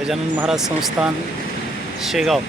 गजानन महाराज संस्थान शेगाव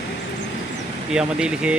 यामधील हे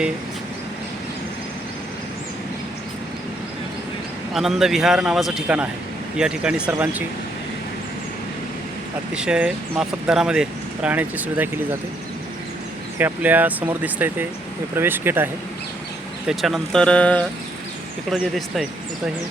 आनंद विहार नावाचं ठिकाण आहे. या ठिकाणी सर्वांची अतिशय माफक दरामध्ये राहण्याची सुविधा केली जाते. हे आपल्यासमोर आहे ते हे प्रवेश गेट आहे. त्याच्यानंतर इकडं जे दिसतं आहे तिथं हे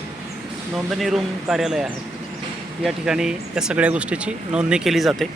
नोंदणी रूम कार्यालय आहे. या ठिकाणी या सगळ्या गोष्टीची नोंदणी केली जाते.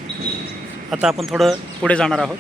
आता आपण थोडं पुढे जाणार आहोत.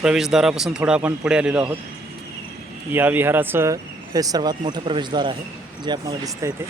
प्रवेशद्वारापासून थोडं आपण पुढे आलेलो आहोत. या विहाराचं हे सर्वात मोठं प्रवेशद्वार आहे जे आपल्याला दिसतं येते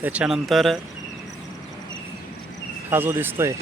त्याच्यानंतर हा जो दिसतो आहे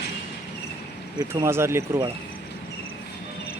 विठू माझा लेकरूवाळा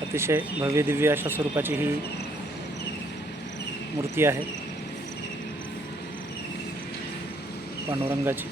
अतिशय भव्य दिव्य अशा स्वरूपाची ही मूर्ती आहे. पांडुरंगाची.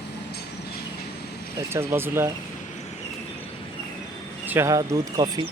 त्याच्याच बाजूला चहा दूध कॉफी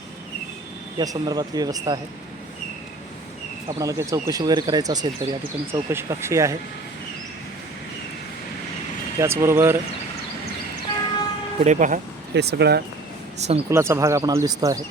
या संदर्भातली व्यवस्था आहे. आपणाला काही चौकशी वगैरे करायचं असेल तर या ठिकाणी चौकशी कक्षी आहे. त्याचबरोबर पुढे पहा हे सगळा संकुलाचा भाग आपणाला दिसतो आहे.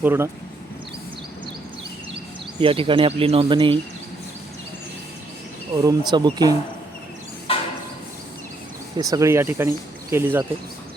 पूर्ण. या ठिकाणी आपली नोंदणी रूमचं बुकिंग हे सगळी या ठिकाणी केली जाते.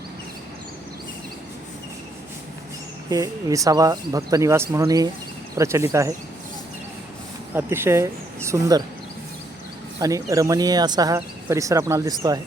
हे विसावा भक्तनिवास म्हणूनही प्रचलित आहे. अतिशय सुंदर आणि रमणीय असा हा परिसर आपणाला दिसतो आहे.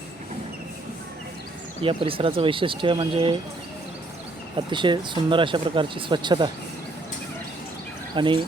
या परिसराचं वैशिष्ट्य म्हणजे अतिशय सुंदर अशा प्रकारची स्वच्छता आणि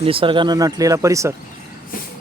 निसर्गानं नटलेला परिसर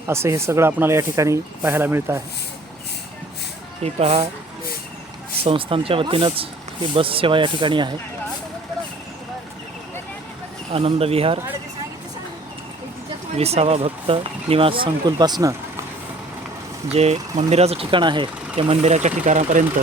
असं हे सगळं आपणाला या ठिकाणी पाहायला मिळतं आहे. हे पहा संस्थांच्या वतीनंच ही बस सेवा या ठिकाणी आहे. आनंद विहार. विसावा भक्त निवास संकुलपासनं जे मंदिराचं ठिकाण आहे त्या मंदिराच्या ठिकाणापर्यंत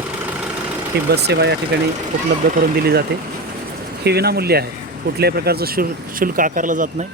ही बस सेवा या ठिकाणी उपलब्ध करून दिली जाते. ही विनामूल्य आहे. कुठल्याही प्रकारचं शुल शुल्क आकारलं जात नाही.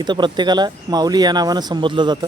इथं प्रत्येकाला माऊली या नावानं संबोधलं जातं.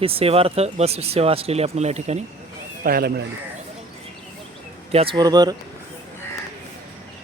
ही सेवार्थ बस सेवा असलेली आपल्याला या ठिकाणी पाहायला मिळाली. त्याचबरोबर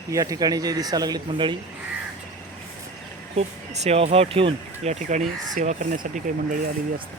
या ठिकाणी जे दिसायला लागलीत मंडळी खूप सेवाभाव ठेवून या ठिकाणी सेवा करण्यासाठी काही मंडळी आलेली असतात.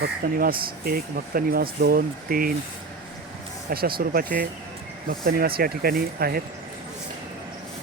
भक्तनिवास एक भक्तनिवास दोन तीन अशा स्वरूपाचे भक्तनिवास या ठिकाणी आहेत.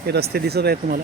हे रस्ते दिसत आहेत तुम्हाला.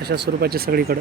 अशा स्वरूपाचे सगळीकडं.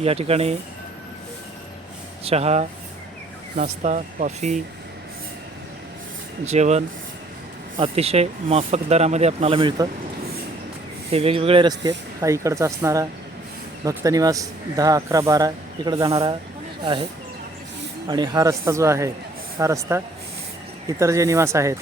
या ठिकाणी चहा नाश्ता कॉफी जेवण अतिशय माफक दरामध्ये आपणाला मिळतं. हे वेगवेगळे रस्ते आहेत. हा इकडचा असणारा भक्तनिवास दहा अकरा बारा इकडं जाणारा आहे. आणि हा रस्ता जो आहे हा रस्ता इतर जे निवास आहेत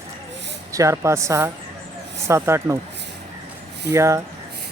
चार पाच सहा सात आठ नऊ या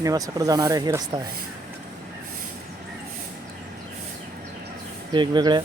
निवासाकडे जाणारा ही रस्ता आहे. वेगवेगळ्या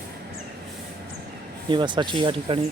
निवासाची या ठिकाणी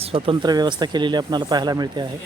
स्वतंत्र व्यवस्था केलेली आपल्याला पाहायला मिळते आहे.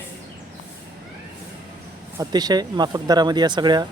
अतिशय माफक दरामध्ये या सगळ्या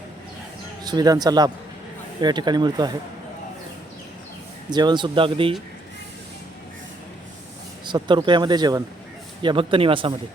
सुविधांचा लाभ या ठिकाणी मिळतो आहे. जेवणसुद्धा अगदी सत्तर रुपयामध्ये जेवण या भक्त निवासामध्ये.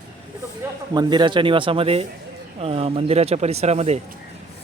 मंदिराच्या निवासामध्ये मंदिराच्या परिसरामध्ये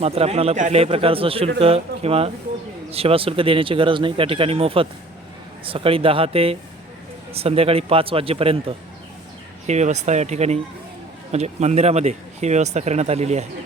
मात्र आपल्याला कुठल्याही प्रकारचं शुल्क किंवा सेवाशुल्क देण्याची गरज नाही. त्या ठिकाणी मोफत सकाळी दहा ते संध्याकाळी पाच वाजेपर्यंत ही व्यवस्था या ठिकाणी म्हणजे मंदिरामध्ये ही व्यवस्था करण्यात आलेली आहे.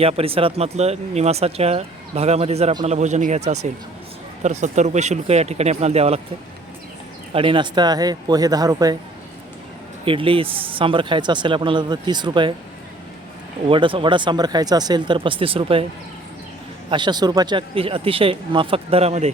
या परिसरात मात्र निवासाच्या भागामध्ये जर आपल्याला भोजन घ्यायचं असेल तर सत्तर रुपये शुल्क या ठिकाणी आपल्याला द्यावं लागतं. आणि नाश्ता आहे पोहे दहा रुपये इडली सांबार खायचं असेल आपल्याला तर तीस रुपये. वड वडा सांबार खायचा असेल तर पस्तीस रुपये. अशा स्वरूपाच्या अति अतिशय माफक दरामध्ये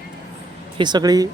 ही सगळी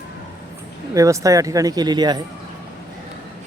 व्यवस्था या ठिकाणी केलेली आहे.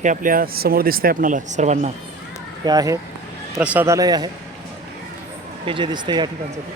हे आपल्यासमोर दिसतं आहे आपणाला सर्वांना. हे आहे प्रसादालय आहे. हे जे दिसतं या ठिकाणचं ते.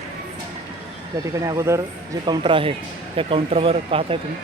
त्या ठिकाणी अगोदर जे काउंटर आहे त्या काउंटरवर पाहताय तुम्ही.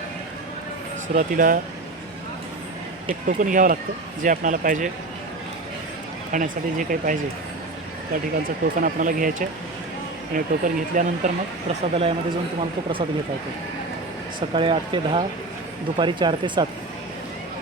सुरुवातीला एक टोकन घ्यावं लागतं जे आपणाला पाहिजे. खाण्यासाठी जे काही पाहिजे. त्या ठिकाणचं टोकन आपल्याला घ्यायचं आहे. आणि टोकन घेतल्यानंतर मग प्रसादालयामध्ये जाऊन तुम्हाला तो प्रसाद घेता येतो. सकाळी आठ ते दहा दुपारी चार ते सात.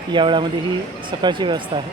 या वेळामध्ये ही सकाळची व्यवस्था आहे.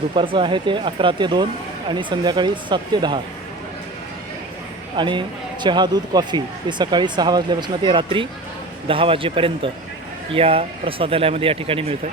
दुपारचं आहे ते अकरा ते दोन आणि संध्याकाळी सात ते दहा. आणि चहा दूध कॉफी हे सकाळी सहा वाजल्यापासून ते रात्री दहा वाजेपर्यंत या प्रसादालयामध्ये या ठिकाणी मिळतं.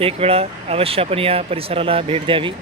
एक वेळा अवश्य आपण या परिसराला भेट द्यावी.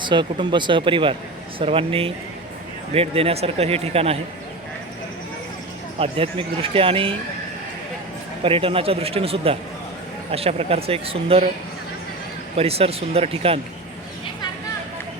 सहकुटुंब सहपरिवार सर्वांनी भेट देण्यासारखं हे ठिकाण आहे. आध्यात्मिकदृष्ट्या आणि पर्यटनाच्या दृष्टीनंसुद्धा अशा प्रकारचं एक सुंदर परिसर सुंदर ठिकाण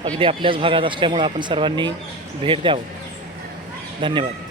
अगदी आपल्याच भागात असल्यामुळं आपण सर्वांनी भेट द्यावं. धन्यवाद.